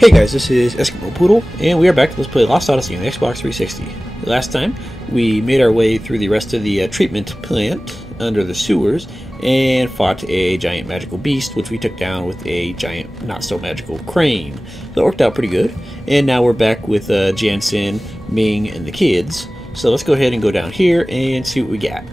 Hey guys, this is Eskimo Poodle, and we are back. Let's play Lost Odyssey on the Xbox 360. Last time, we made our way through the rest of the uh, treatment plant under the sewers and fought a giant magical beast, which we took down with a giant, not so magical crane. That worked out pretty good. And now we're back with uh, Jansen, Ming, and the kids. So let's go ahead and go down here and see what we got.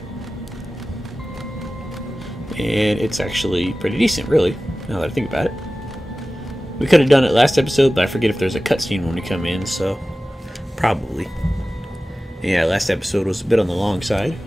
And it's actually pretty decent, really, now that I think about it. We could have done it last episode, but I forget if there's a cutscene when we come in, so probably. Yeah, last episode was a bit on the long side.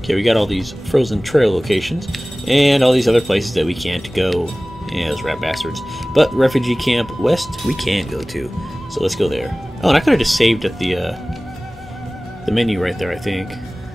Okay, we got all these frozen trail locations, and all these other places that we can't go. Yeah, those rat bastards. But Refugee Camp West, we can go to. So let's go there. Oh, and I could have just saved at the, uh, the menu right there, I think.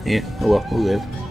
Yeah, oh well, we'll live.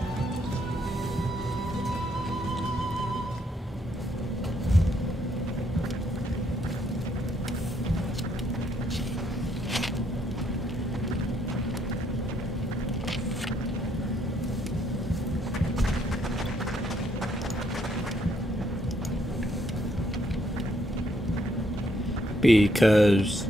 Because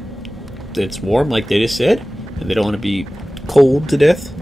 it's warm, like they just said, and they don't want to be cold to death.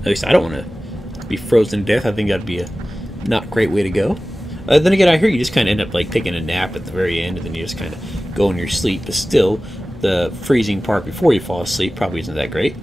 At least I don't want to be frozen to death. I think that'd be a not great way to go. Uh, then again, I hear you just kind of end up like taking a nap at the very end, and then you just kind of go in your sleep. But still, the freezing part before you fall asleep probably isn't that great.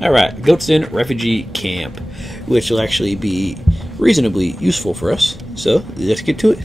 Alright, Goatston Refugee Camp, which will actually be reasonably useful for us. So, let's get to it.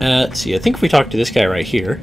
Uh, let's see, I think if we talk to this guy right here...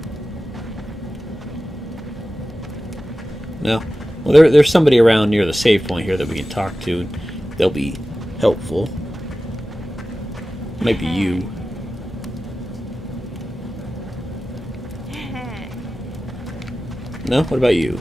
No. Well, there, there's somebody around near the save point here that we can talk to. They'll be helpful. Might be you. No? What about you?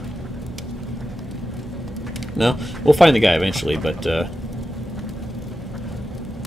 No? We'll find the guy eventually, but, uh...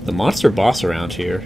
The monster boss around here.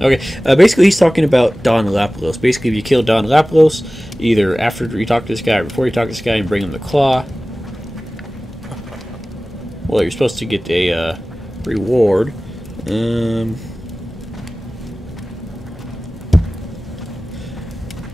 Okay, uh, basically he's talking about Don Lapelos. Basically, if you kill Don Lapelos, either after you talk to this guy or before you talk to this guy and bring him the claw, well, you're supposed to get a uh, reward. Um...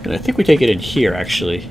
And I think we take it in here, actually.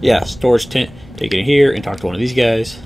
Yeah, storage tent. Take it in here and talk to one of these guys.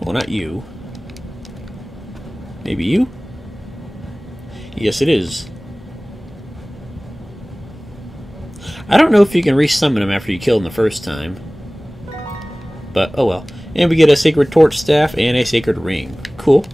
Well, not you. Maybe you? Yes, it is. I don't know if you can resummon him after you kill him the first time. But, oh well. And we get a Sacred Torch Staff and a Sacred Ring. Cool.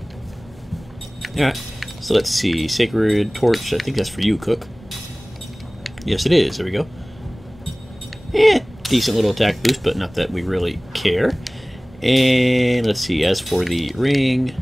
Alright, so let's see. Sacred Torch, I think that's for you, Cooke. Yes, it is. There we go. Eh, decent little attack boost, but not that we really care. And let's see, as for the ring,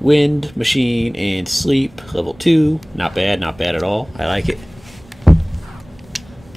wind, machine, and sleep, level 2. Not bad, not bad at all. I like it.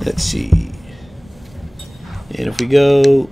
Let's see. And if we go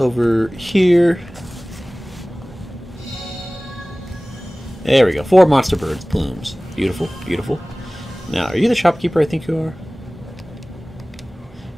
over here. There we go. Four monster birds plumes. Beautiful, beautiful. Now, are you the shopkeeper I think you are?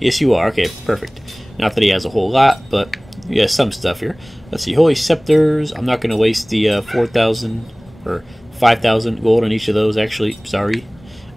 Yes, you are. Okay, perfect. Not that he has a whole lot, but he has some stuff here. Let's see. Holy Scepters. I'm not going to waste the uh, 4,000 or 5,000 gold on each of those, actually. Sorry.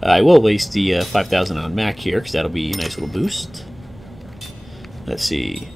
Uh, I will waste the uh, 5,000 on Mack here, because that'll be a nice little boost. Let's see.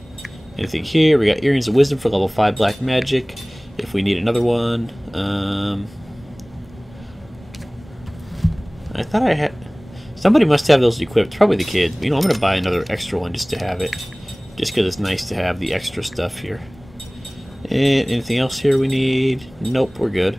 Anything here? We got Earrings of Wisdom for level 5 Black Magic. If we need another one. Um, I thought I had... Somebody must have those equipped. Probably the kid. You know, I'm going to buy another extra one just to have it. Just because it's nice to have the extra stuff here. And anything else here we need? Nope, we're good.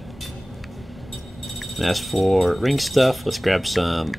And as for ring stuff, let's grab some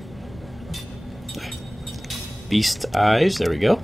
beast eyes. There we go.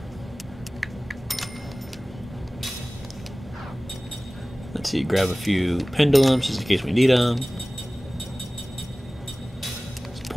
Let's see, grab a few pendulums just in case we need them.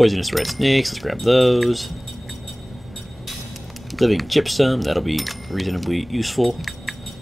Poisonous red snakes, let's grab those. Living gypsum, that'll be reasonably useful.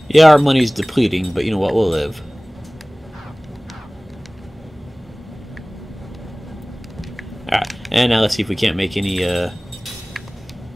Yeah, our money's depleting, but you know what, we'll live. Alright, and now let's see if we can't make any uh,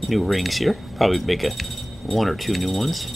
new rings here. Probably make a one or two new ones.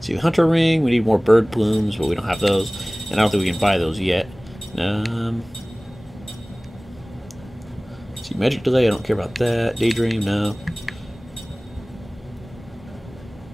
See the hunter ring. We need more bird plumes, but we don't have those, and I don't think we can buy those yet. Um, see magic delay. I don't care about that. Daydream, no.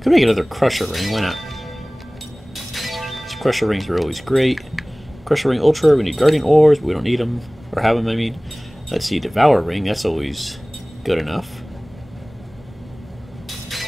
Could make another crusher ring. Why not? These crusher rings are always great. Crusher ring ultra. We need guardian ores, but we don't need them or have them. I mean, let's see. Devour ring. That's always good enough.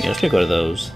Yeah, let's pick one of those.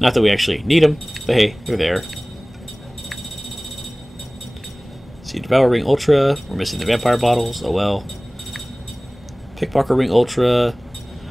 Not that we actually need them, but hey, they're there. See, Devour Ring Ultra. We're missing the Vampire Bottles. Oh well. Pickpocket Ring Ultra.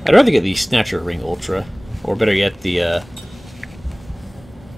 I'd rather get the Snatcher Ring Ultra. Or better yet, the uh,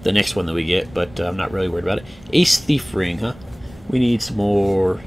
the next one that we get, but uh, I'm not really worried about it. Ace Thief Ring, huh? We need some more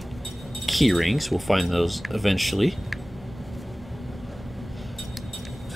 key rings. We'll find those eventually.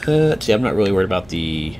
Uh, see, I'm not really worried about the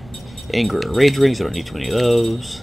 Anger or Rage Rings. I don't need too many of those.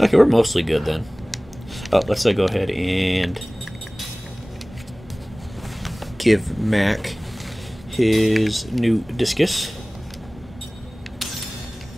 Okay, we're mostly good then. Oh, let's uh, go ahead and give Mack his new discus.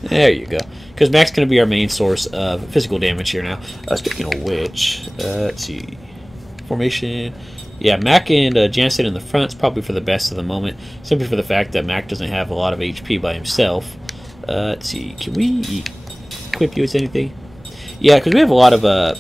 There you go. Because Mack's going to be our main source of physical damage here now. Uh, speaking of which, uh, let's see. Formation. Yeah, Mack and uh, Jansen in the front is probably for the best of the moment, simply for the fact that Mack doesn't have a lot of HP by himself. Uh, let's see, can we equip you with anything? Yeah, because we have a lot of, uh,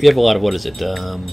we have a lot of, what is it, um,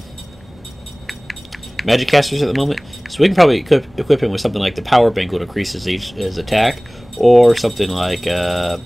magic casters at the moment. So we can probably equip, equip him with something like the power bank will increase his, his attack, or something like, uh,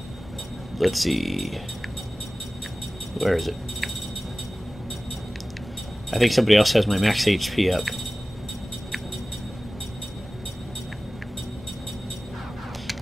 let's see, where is it? I think somebody else has my max HP up.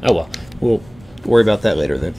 Oh well, we'll worry about that later then.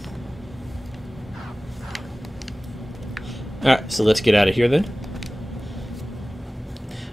Alright, so let's get out of here then.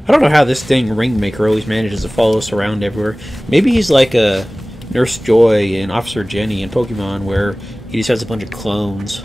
I don't know how this thing Ringmaker always manages to follow us around everywhere. Maybe he's like a Nurse Joy and Officer Jenny in Pokemon where he just has a bunch of clones.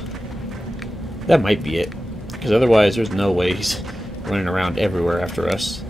That might be it. Because otherwise there's no way he's running around everywhere after us.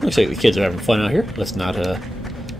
Looks like the kids are having fun out here. Let's not uh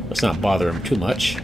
let's not bother them too much.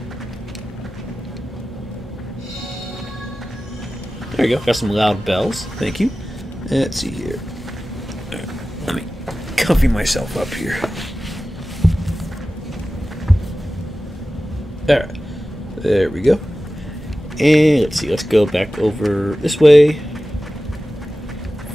There you go. Got some loud bells. Thank you. Let's see here. Let me comfy myself up here. Alright. There we go. And let's see, let's go back over this way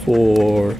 for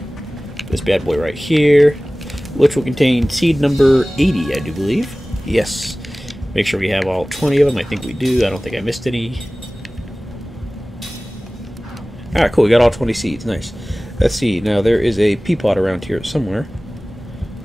this bad boy right here, which will contain seed number 80, I do believe. Yes. Make sure we have all 20 of them. I think we do. I don't think I missed any. Alright, cool. We got all 20 seeds. Nice. Let's see. Now, there is a pea pot around here somewhere.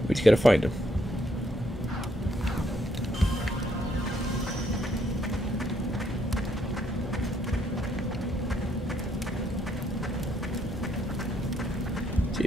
We just gotta find him.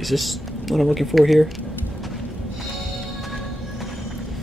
Is this what I'm looking for here?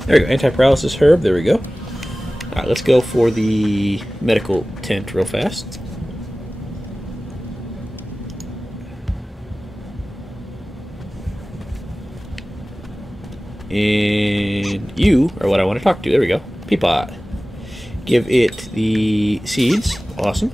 There we go. Anti-paralysis herb. There we go. Alright, let's go for the medical tent real fast. And you are what I want to talk to. There we go. Peapot. Give it the seeds. Awesome.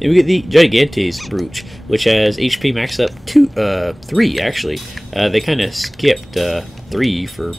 And we get the Gigantes Brooch, which has HP maxed up to uh, three actually. Uh, they kind of skipped uh, three for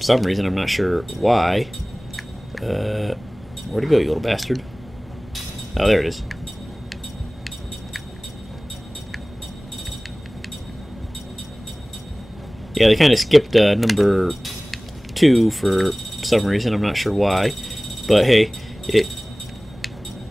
some reason. I'm not sure why. Uh, where'd it go, you little bastard? Oh, there it is. Yeah, they kind of skipped uh, number two for some reason. I'm not sure why. But hey, it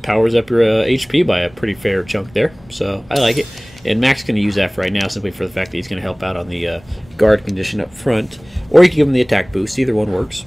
powers up your uh, HP by a pretty fair chunk there. So I like it. And Mack's going to use that for right now simply for the fact that he's going to help out on the uh, guard condition up front. Or you can give him the attack boost. Either one works.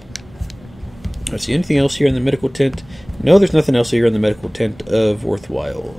Let's see, anything else here in the medical tent? No, there's nothing else here in the medical tent of worthwhile.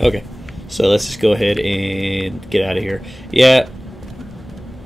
Okay. So let's just go ahead and get out of here. Yeah,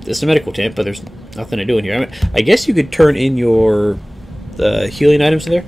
it's a medical tent, but there's nothing to do in here. I, mean, I guess you could turn in your the healing items in there.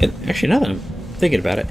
And actually, now that I'm thinking about it,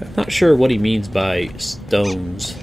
I'm not sure what he means by stones.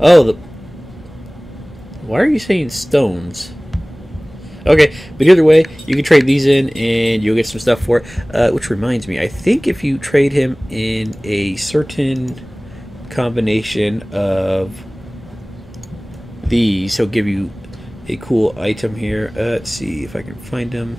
Oh, the. Why are you saying stones? Okay, but either way, you can trade these in and you'll get some stuff for it. Uh, which reminds me, I think if you trade him in a certain combination of these, he'll give you a cool item here. Uh, let's see if I can find him.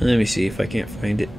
Let me see if I can't find it.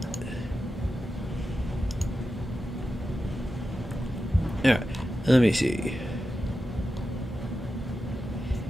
Yeah, let me see.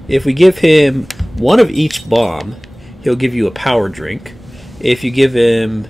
If we give him one of each bomb, he'll give you a power drink. If you give him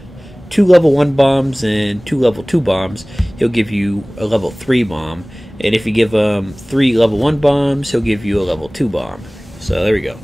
two level 1 bombs and two level 2 bombs, he'll give you a level 3 bomb. And if you give him three level 1 bombs, he'll give you a level 2 bomb. So there we go.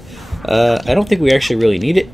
Uh, I don't think we actually really need it,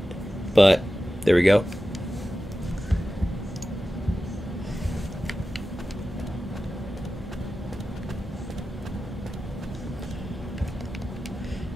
but there we go.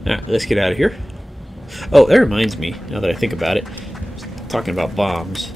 Alright, let's get out of here. Oh, that reminds me, now that I think about it, talking about bombs.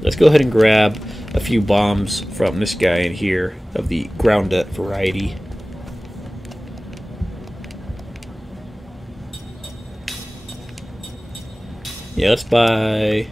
Let's go ahead and grab a few bombs from this guy in here of the ground-up variety. Yeah, let's buy...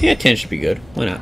Yeah, 10 should be good. Why not?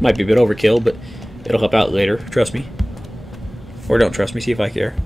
Might be a bit overkill, but it'll help out later. Trust me. Or don't trust me, see if I care.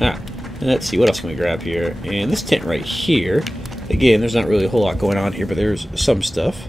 Ah, let's see, what else can we grab here? And this tent right here, again, there's not really a whole lot going on here, but there's some stuff.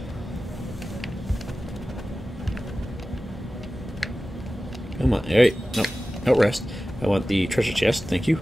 Come on, alright, no, no rest. I want the treasure chest, thank you.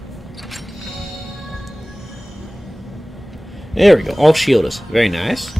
There we go, all shieldus, very nice.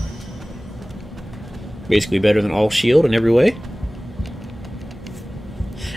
Basically better than all shield in every way.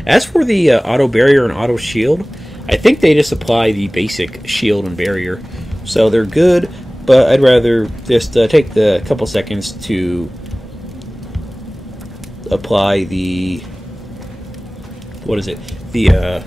As for the uh, auto barrier and auto shield, I think they just apply the basic shield and barrier. So they're good, but I'd rather just uh, take the couple seconds to apply the what is it? The uh,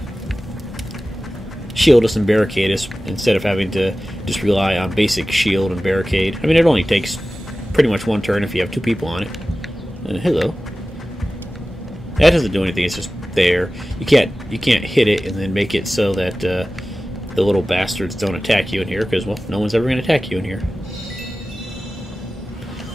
shieldus and barricadus instead of having to just rely on basic shield and barricade. I mean, it only takes pretty much one turn if you have two people on it. and hello. That doesn't do anything. It's just there. You can't you can't hit it and then make it so that uh, the little bastards don't attack you in here because well, no one's ever going to attack you in here.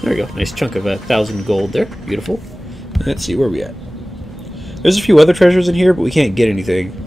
There we go. Nice chunk of a thousand gold there. Beautiful. Let's see where we at. There's a few other treasures in here, but we can't get anything.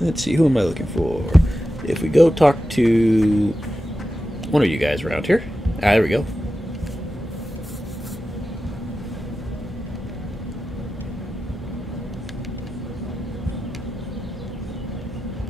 Let's see, who am I looking for? If we go talk to one of you guys around here. Ah, there we go.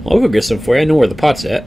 I'll go get some for you. I know where the pot's at.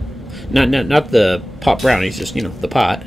Not, not, not the pot brownies, just, you know, the pot.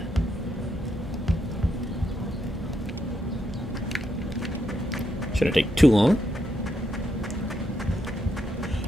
Shouldn't take too long.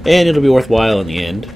And it'll be worthwhile in the end.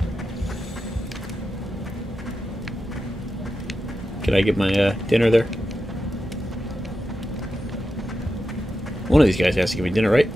Can I get my uh, dinner there? One of these guys has to give me dinner, right?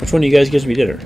Which one of you guys gives me dinner?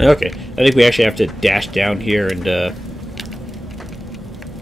Okay, I think we actually have to dash down here and uh,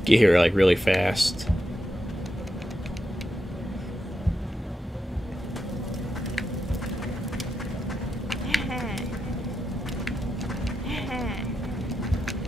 get here like really fast.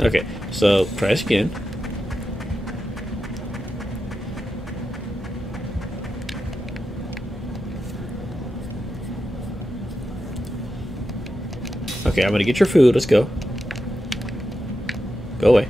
Okay, so this again. Okay, I'm gonna get your food. Let's go. Go away.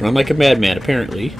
Run like a madman, apparently.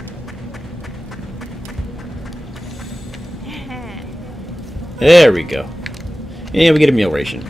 There we go. And we get a meal ration.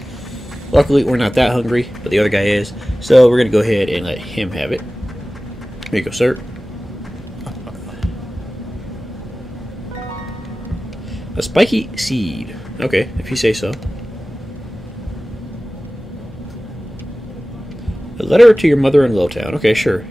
Luckily, we're not that hungry, but the other guy is. So we're going to go ahead and let him have it. Here you go, sir. A spiky seed. Okay, if you say so. A letter to your mother in Lowtown. Okay, sure.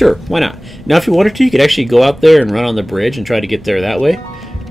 Sure, why not? Now, if you wanted to, you could actually go out there and run on the bridge and try to get there that way.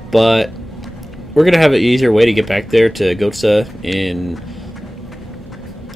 But we're going to have an easier way to get back there to Gohtza in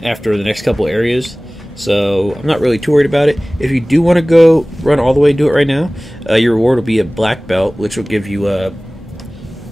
after the next couple areas. So I'm not really too worried about it. If you do want to go run all the way and do it right now, uh, your reward will be a black belt, which will give you uh,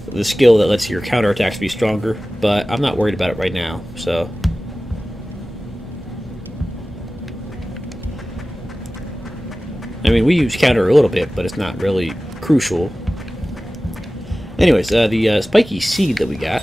the skill that lets your counterattacks be stronger. But I'm not worried about it right now. So I mean, we use counter a little bit, but it's not really crucial. Anyways, uh, the uh, spiky seed that we got.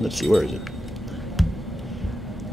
Let's see, where is it?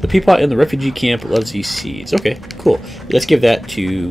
The peapot in the refugee camp loves these seeds. Okay, cool. Let's give that to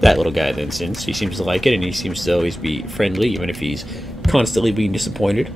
that little guy then, since he seems to like it, and he seems to always be friendly, even if he's constantly being disappointed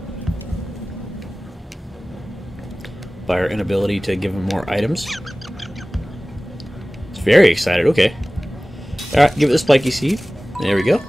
by our inability to give him more items. Very excited. Okay. Alright, give it the spiky seed. There we go.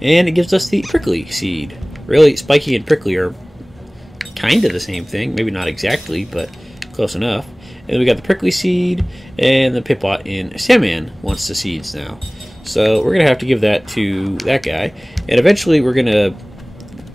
And it gives us the prickly seed. Really, spiky and prickly are kind of the same thing. Maybe not exactly, but close enough. And we got the prickly seed and the Peapot in Sandman wants the seeds now. So we're going to have to give that to that guy. And eventually we're going to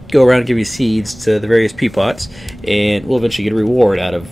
go around you seeds to the various Peapots. And we'll eventually get a reward out of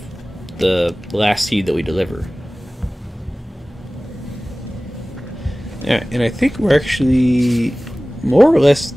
the last seed that we deliver. Yeah, and I think we're actually more or less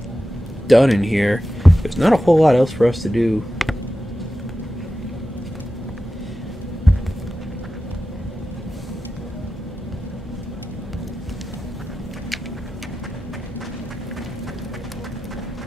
done in here. There's not a whole lot else for us to do.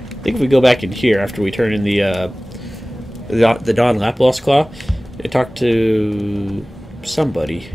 I think if we go back in here after we turn in the uh, the, the Don Laplos Claw, I talk to somebody.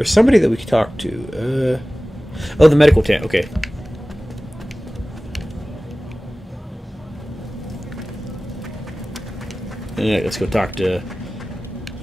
There's somebody that we could talk to. Uh, oh, the medical tent. Okay. Let's go talk to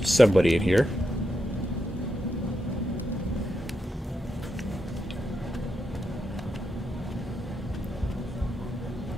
somebody in here.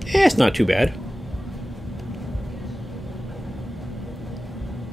Yeah, it's not too bad.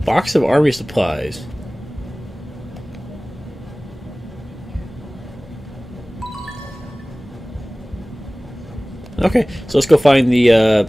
Box of army supplies. Okay, so let's go find the uh,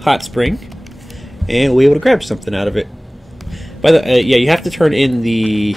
hot spring, and we'll be able to grab something out of it. By the uh, yeah, you have to turn in the.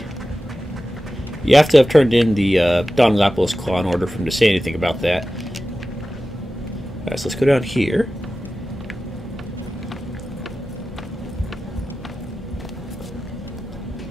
You have to have turned in the uh, claw in order for him to say anything about that. Alright, so let's go down here.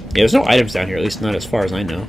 Yeah, there's no items down here, at least not as far as I know.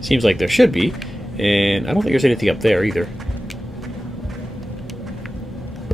Seems like there should be, and I don't think there's anything up there either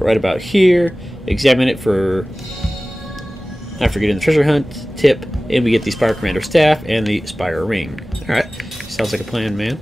right about here. Examine it for after getting the treasure hunt tip, and we get the Spire Commander staff and the Spire ring. Alright, sounds like a plan, man.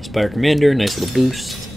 Spire Commander, nice little boost.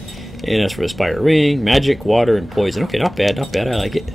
And as for the Spire ring, magic, water, and poison. Okay, not bad, not bad, I like it.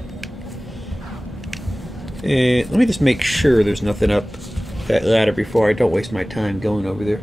And let me just make sure there's nothing up that ladder before I don't waste my time going over there.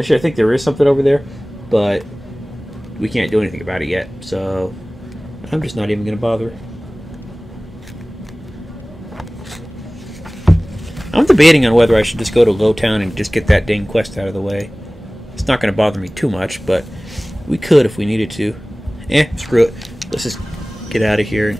Actually, I think there is something over there, but we can't do anything about it yet, so I'm just not even going to bother. I'm debating on whether I should just go to Lowtown and just get that dang quest out of the way. It's not going to bother me too much, but we could if we needed to. Eh, screw it. Let's just get out of here.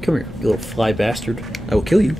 Come here, you little fly bastard. I will kill you.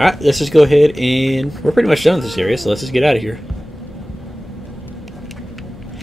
Alright, let's just go ahead and... We're pretty much done with this area, so let's just get out of here.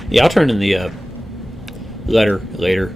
Yeah, I'll turn in the uh, letter later.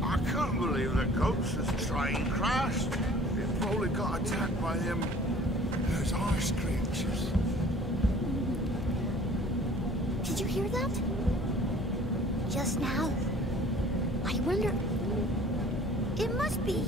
I can't believe that Coates' train crashed. It probably got attacked by them... those ice creatures. Did you hear that? Just now. I wonder... It must be.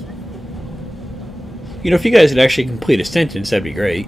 You know, if you guys would actually complete a sentence, that'd be great.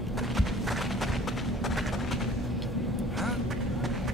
Huh?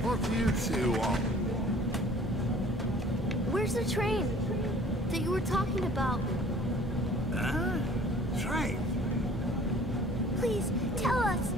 What do you two want? Where's the train that you were talking about? Huh? Train? Please, tell us.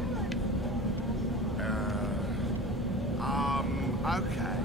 Uh, um, okay.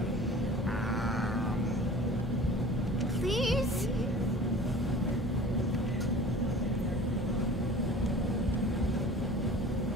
Um, Please?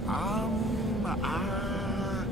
um, uh,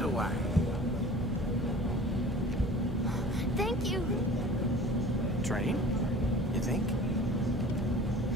that away. Thank you. Train? You think?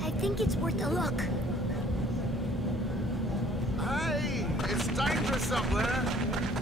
I think it's worth a look. Hey, it's dangerous up there.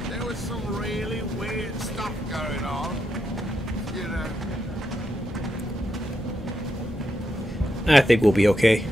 There was some really weird stuff going on. You know. I think we'll be okay.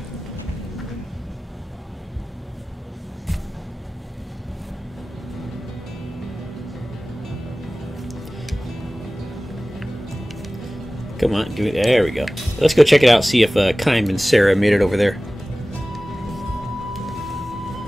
Come on, give it. There we go. Let's go check it out. See if uh, and Sarah made it over there.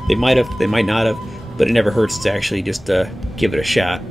They might have. They might not have. But it never hurts to actually just uh, give it a shot.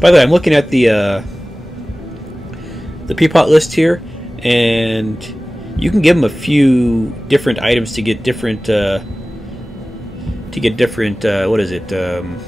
By the way, I'm looking at the uh, the Peapot list here, and you can give them a few different items to get different uh, to get different. Uh, what is it? Um,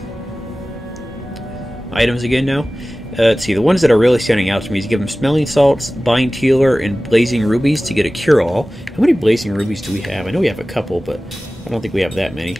items again now. Uh, let's see. The ones that are really standing out to me is give them smelling salts, bind healer, and blazing rubies to get a cure all. How many blazing rubies do we have? I know we have a couple, but I don't think we have that many.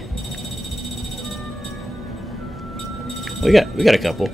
We got we got a couple.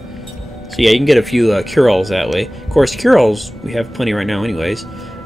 So yeah, you can get a few uh, cure-alls that way. Of course, cure-alls we have plenty right now, anyways.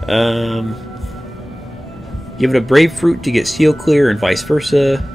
Um, give it a brave fruit to get seal clear, and vice versa.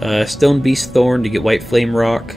Uh, stone beast thorn to get white flame rock.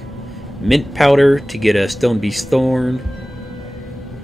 Mint powder to get a stone beast thorn.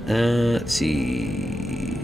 Uh, let's see.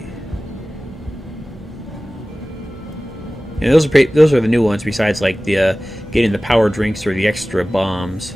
And those are those are the new ones. Besides, like the uh, getting the power drinks or the extra bombs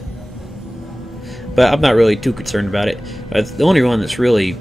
but I'm not really too concerned about it. Uh, the only one that's really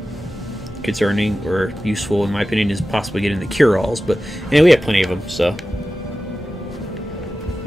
concerning or useful, in my opinion, is possibly getting the cure-alls. But anyway, we have plenty of them, so. All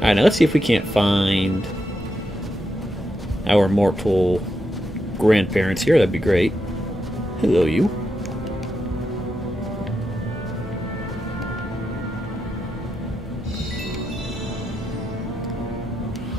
right, now let's see if we can't find our mortal grandparents here. That'd be great. Hello, you.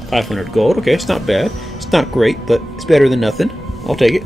Five hundred gold. Okay, it's not bad. It's not great, but it's better than nothing. I'll take it.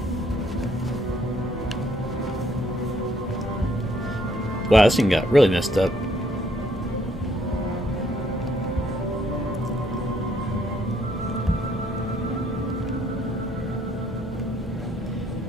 Wow, this thing got really messed up.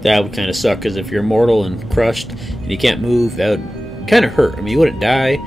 That would kind of suck, because if you're immortal and crushed and you can't move, that would kind of hurt. I mean, you wouldn't die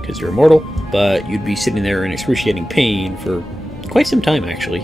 because you're immortal, but you'd be sitting there in excruciating pain for quite some time, actually.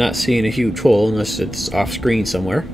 Not seeing a huge hole unless it's off screen somewhere.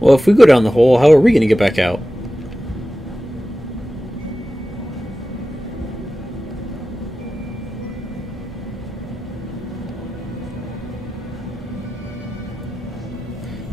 Well, if we go down the hole, how are we going to get back out?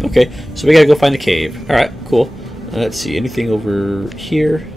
Okay, so we gotta go find a cave. Alright, cool. Uh, let's see, anything over here?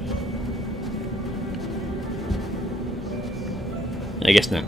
guess not.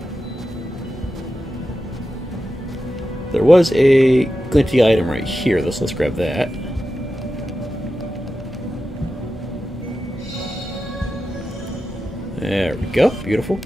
There was a glinty item right here, let's, let's grab that. There we go, beautiful.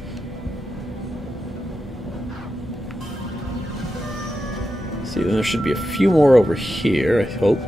See, then there should be a few more over here, I hope.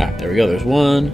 Ah, there we go, there's one.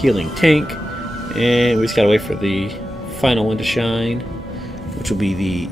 Healing tank. And we just gotta wait for the final one to shine, which will be the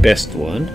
best one.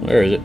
Where is it?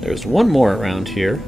There's one more around here.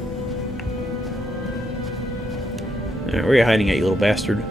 Alright, where are you hiding at, you little bastard?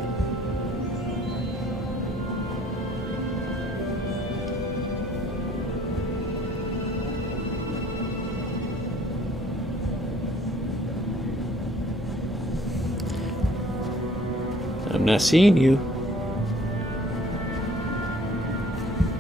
Not seeing you.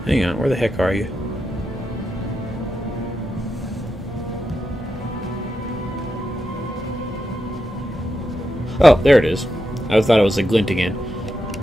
Hang on, where the heck are you? Oh, there it is. I thought it was a glint again.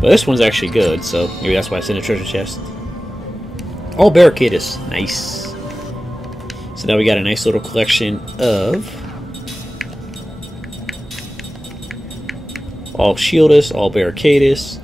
But this one's actually good, so maybe that's why it's in a treasure chest. All barricadus. Nice. So now we got a nice little collection of all shieldus, all barricadus,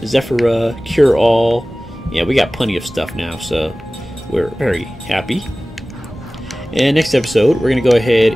Zephyra, cure all. Yeah, we got plenty of stuff now, so we're very happy. And next episode, we're going to go ahead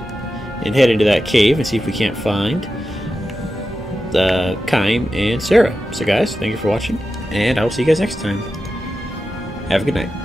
and head into that cave and see if we can't find uh, Kaim and Sarah. So, guys, thank you for watching, and I will see you guys next time. Have a good night.